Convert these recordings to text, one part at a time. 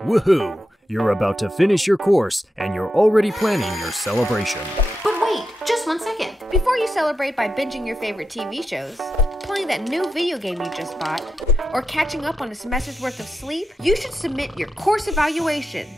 Woohoo! You're about to finish your course and you're already planning your celebration. But wait, just one second. Before you celebrate by binging your favorite TV shows, playing that new video game you just bought, or catching up on a semester's worth of sleep, you should submit your course evaluation.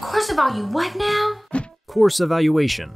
Course evalu what now? Course evaluation.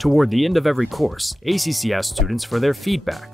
Toward the end of every course, ACC asks students for their feedback.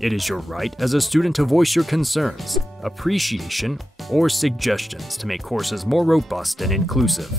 It is your right as a student to voice your concerns, appreciation, or suggestions to make courses more robust and inclusive.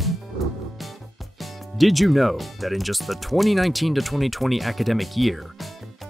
Did you know that in just the 2019 to 2020 academic year,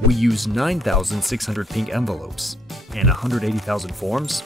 we used 9,600 pink envelopes and 180,000 forms?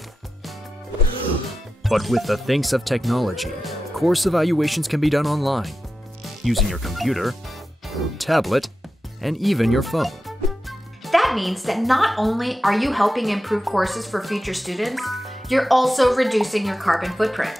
But with the thanks of technology, course evaluations can be done online, using your computer, tablet, and even your phone. That means that not only are you helping improve courses for future students, you're also reducing your carbon footprint.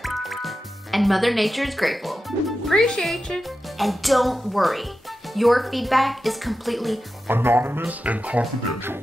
And Mother Nature is grateful. Appreciate you. And don't worry, your feedback is completely anonymous and confidential.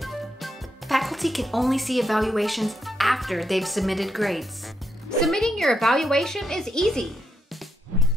Faculty can only see evaluations after they've submitted grades. Submitting your evaluation is easy.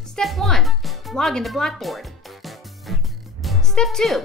Step 1. Log into Blackboard. Step 2.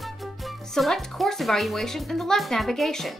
Select Course Evaluation in the left navigation.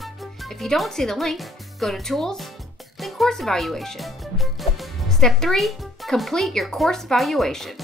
If you don't see the link, go to Tools, then Course Evaluation. Step 3. Complete your course evaluation.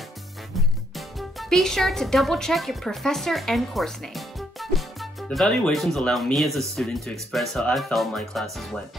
Be sure to double check your professor and course name. The evaluations allow me as a student to express how I felt my classes went.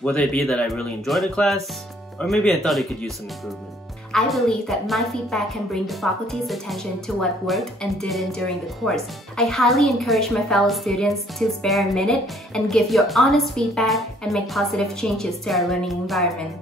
Whether it be that I really enjoyed a class, or maybe I thought it could use some improvement. I believe that my feedback can bring the faculty's attention to what worked and didn't during the course. I highly encourage my fellow students to spare a minute and give your honest feedback and make positive changes to our learning environment.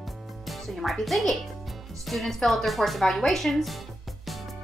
So you might be thinking, students fill out their course evaluations,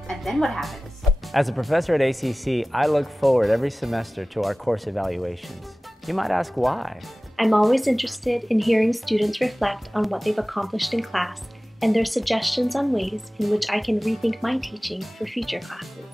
and then what happens? As a professor at ACC, I look forward every semester to our course evaluations. You might ask why. I'm always interested in hearing students reflect on what they've accomplished in class and their suggestions on ways in which I can rethink my teaching for future classes.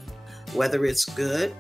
Whether it's good,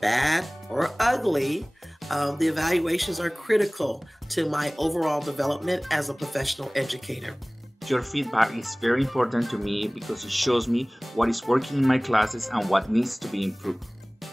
bad, or ugly, um, the evaluations are critical to my overall development as a professional educator. Your feedback is very important to me because it shows me what is working in my classes and what needs to be improved.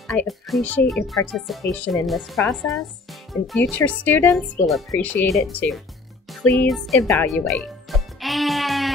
I appreciate your participation in this process, and future students will appreciate it too. Please evaluate.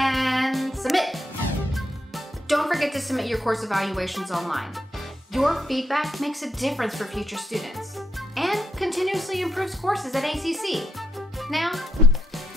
And submit. Don't forget to submit your course evaluations online. Your feedback makes a difference for future students and continuously improves courses at ACC. Now,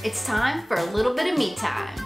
it's time for a little bit of me time.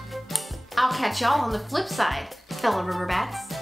I'll catch y'all on the flip side, fellow Riverbats.